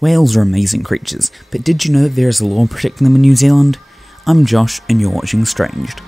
Whales are amazing creatures, but did you know that there is a law protecting them in New Zealand? I'm Josh, and you're watching Strainged.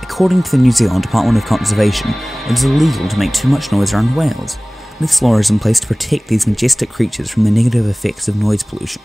According to the New Zealand Department of Conservation, it is illegal to make too much noise around whales. This law is in place to protect these majestic creatures from the negative effects of noise pollution.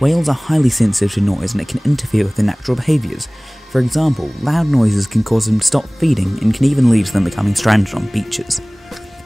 Whales are highly sensitive to noise and it can interfere with their natural behaviours. For example, loud noises can cause them to stop feeding and can even lead to them becoming stranded on beaches.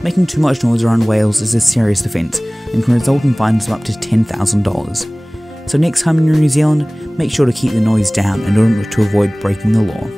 Making too much noise around whales is a serious offence and can result in fines of up to $10,000. So next time you're in New Zealand, make sure to keep the noise down in order to avoid breaking the law.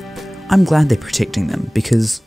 I'm glad they're protecting them because